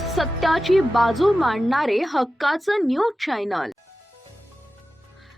सत्याची बाजू मांडणारे हक्काचं न्यूज चॅनल.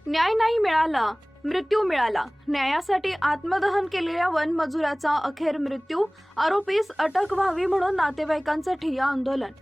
न्याय नाही मिळाला मृत्यू मिळाला. न्यायासाठी आत्मदहन केलेल्या वनमजुराचा अखेर मृत्यू आरोपीस अटक व्हावी म्हणून नातेवाईकांचं ठिय्या आंदोलन.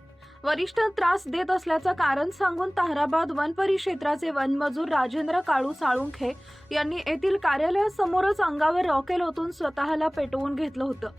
वरिष्ठ त्रास देत असल्याचं कारण सांगून ताहराबाद वन परिक्षेत्राचे वनमजूर राजेंद्र काळू साळुंखे यांनी येथील कार्यालयासमोरच अंगावर रॉकेल ओतून स्वतःला पेटवून घेतलं होतं.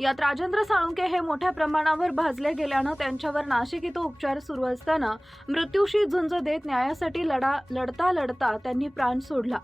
यात राजेंद्र साळुंके हे मोठ्या प्रमाणावर भाजले गेल्यानं त्यांच्यावर नाशिक इथं उपचार सुरू असताना मृत्यूशी झुंज देत न्यायासाठी लढा लढता लढता त्यांनी प्राण सोडला.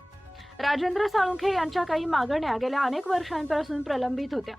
राजेंद्र साळुंखे यांच्या काही मागण्या गेल्या अनेक वर्षांपासून प्रलंबित होत्या.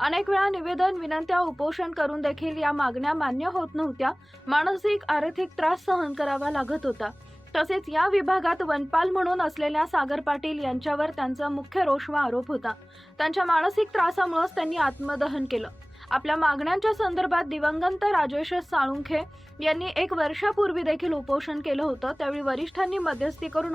अनेक वेळा निवेदन विनंत्या उपोषण करून देखील या मागण्या मान्य होत नव्हत्या. मानसिक आर्थिक त्रास सहन करावा लागत होता. तसेच या विभागात वनपाल म्हणून असलेल्या सागर पाटील यांच्यावर त्यांचा मुख्य रोष व आरोप होता. त्यांच्या मानसिक त्रासामुळेच त्यांनी आत्मदहन केलं. आपल्या मागण्यांच्या संदर्भात दिवंगत राजेश साळुंखे यांनी एक वर्षापूर्वी देखील उपोषण केलं होतं. त्यावेळी वरिष्ठांनी मध्यस्थी करून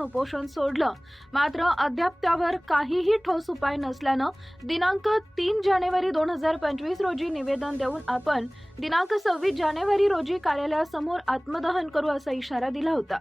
उपोषण सोडलं. मात्र अद्याप त्यावर काहीही ठोस उपाय नसल्यानं दिनांक तीन जानेवारी दोन हजार पंचवीस रोजी निवेदन देऊन आपण दिनांक सव्वीस जानेवारी रोजी कार्यालयासमोर आत्मदहन करू असा इशारा दिला होता.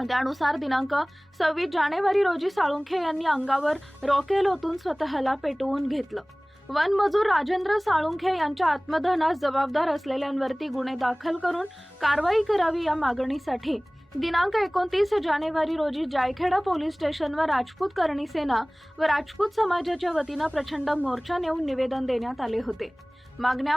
त्यानुसार दिनांक सव्वीस जानेवारी रोजी साळुंखे यांनी अंगावर रॉकेल ओतून स्वतःला पेटवून घेतलं. वनमजूर राजेंद्र साळुंखे यांच्या आत्मदहनास जबाबदार असलेल्यांवरती गुन्हे दाखल करून कारवाई करावी या मागणीसाठी. दिनांक एकोणतीस जानेवारी रोजी जायखेडा पोलीस स्टेशनवर राजपूत करणी सेना व राजपूत समाजाच्या वतीनं प्रचंड मोर्चा नेऊन निवेदन देण्यात आले होते. मागण्या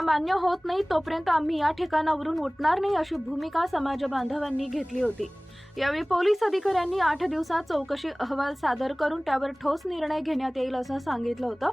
मान्य होत नाही तोपर्यंत आम्ही या ठिकाणावरून उठणार नाही अशी भूमिका समाज बांधवांनी घेतली होती. यावेळी पोलीस अधिकाऱ्यांनी आठ दिवसात चौकशी अहवाल सादर करून त्यावर ठोस निर्णय घेण्यात येईल असं सांगितलं होतं.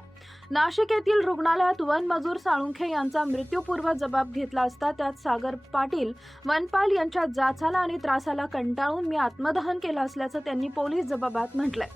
नाशिक येथील रुग्णालयात वनमजूर साळुंखे यांचा मृत्यूपूर्व जबाब घेतला असता त्यात सागर पाटील वनपाल यांच्या जाचाला आणि त्रासाला कंटाळून मी आत्मदहन केलं असल्याचं त्यांनी पोलीस जबाबात म्हटलंय.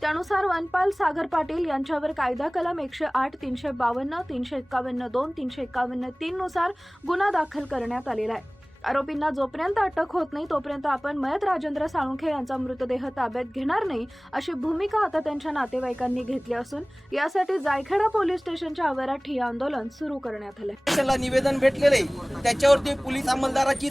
त्यानुसार वनपाल सागर पाटील यांच्यावर कायदा कलम एकशे आठ तीनशे बावन्न तीनशे एक्कावन्न दोन तीनशे एक्कावन्न तीन नुसार गुन्हा दाखल करण्यात आलेला आहे. आरोपींना जोपर्यंत अटक होत नाही तोपर्यंत आपण मयत राजेंद्र साळुंखे यांचा मृतदेह ताब्यात घेणार नाही अशी भूमिका आता त्यांच्या नातेवाईकांनी घेतली असून यासाठी जायखेडा पोलीस स्टेशनच्या आवारात ठिय्या आंदोलन सुरू करण्यात आलं त्याला निवेदन भेटलेले त्याच्यावरती पोलीस अंमलदाराची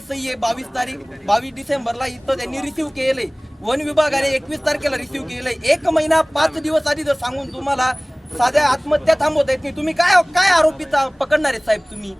सही आहे बावीस तारीख बावीस डिसेंबरला इथं त्यांनी रिसिव्ह केले वन विभागाने एकवीस तारखेला रिसिव्ह केले एक महिना पाच दिवस आधी जर सांगून तुम्हाला साध्या आत्महत्या थांबवता येत नाही तुम्ही काय काय आरोपीचा पकडणार आहे साहेब तुम्ही?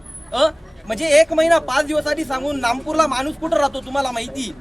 म्हणजे एक महिना पाच दिवस आधी सांगून नागपूरला माणूस कुठं राहतो तुम्हाला माहिती?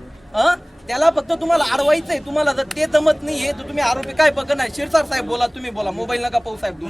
त्याला फक्त तुम्हाला अडवायचंय तुम्हाला जर ते जमत नाहीये तर तुम्ही आरोपी काय पकडणार? शिरसार साहेब बोला तुम्ही बोला. मोबाईल नका पाहू साहेब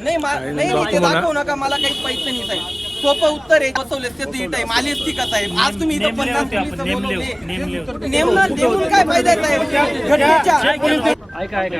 नाही मा- नाही नाही, ते दाखवू नका मला काहीच पाहिजे नाही साहेब. सोपं उत्तर आहे बसवले ते हिट आहे माली असती का साहेब? आज तुम्ही इथं पन्नास पोलीस नेमले बोलवले. नेमून काय फायदा आहे साहेब? ऐका ऐका.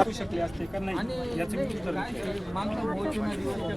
असू शकले असते का नाही. याचं मी उत्तर देतो.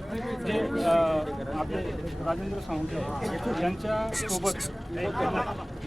जे अं, आपले राजेंद्र सावंत यांच्या सोबत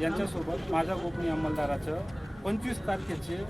यांच्या सोबत माझ्या गोपनीय अंमलदाराचं पंचवीस तारखेचे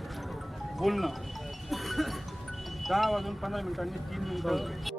बोलणं. दहा वाजून पंधरा मिनिटांनी तीन मिनिटं.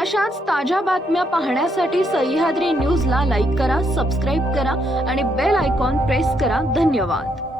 अशाच ताज्या बातम्या पाहण्यासाठी सह्याद्री न्यूजला लाईक करा सबस्क्राईब करा आणि बेल आयकॉन प्रेस करा. धन्यवाद.